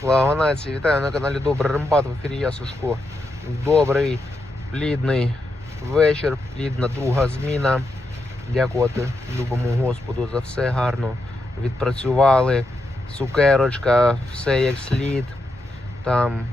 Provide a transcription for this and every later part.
Слава нації, вітаю на каналі Добрий Рембат. В ефірі я Сушко. Добрий, плідний вечір, плідна друга зміна. Дякувати любому Господу за все гарно. Відпрацювали. Цукерочка, все як слід. Там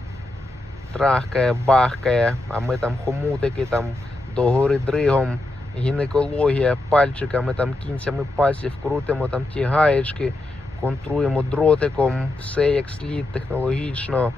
трахкає, бахкає, а ми там хомутики, там догори дригом, гінекологія, пальчиками, там кінцями пальців крутимо там ті гаєчки контруємо дротиком, все як слід, технологічно,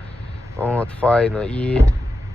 от, файно. І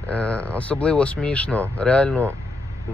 е, особливо смішно, реально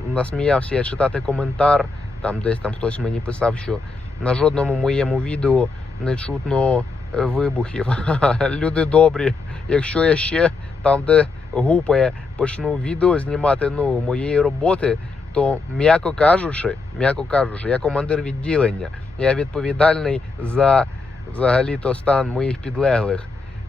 насміявся я читати коментар, там десь там хтось мені писав, що на жодному моєму відео не чутно е, вибухів. Люди добрі, якщо я ще там, де гупає, почну відео знімати ну, моєї роботи, то м'яко кажучи, м'яко кажучи, я командир відділення, я відповідальний за взагалі-то стан моїх підлеглих,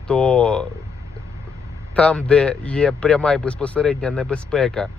то там, де є пряма і безпосередня небезпека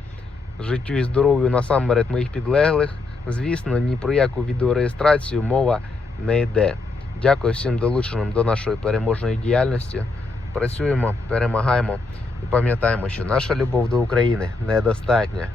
життю і здоров'ю насамперед моїх підлеглих, звісно, ні про яку відеореєстрацію мова не йде. Дякую всім долученим до нашої переможної діяльності. Працюємо, перемагаємо і пам'ятаємо, що наша любов до України недостатня.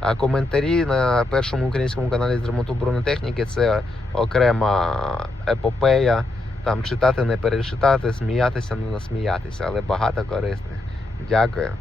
А коментарі на першому українському каналі з ремонту бронетехніки це окрема епопея. Там читати, не перечитати, сміятися, не насміятися, але багато корисних. Дякую.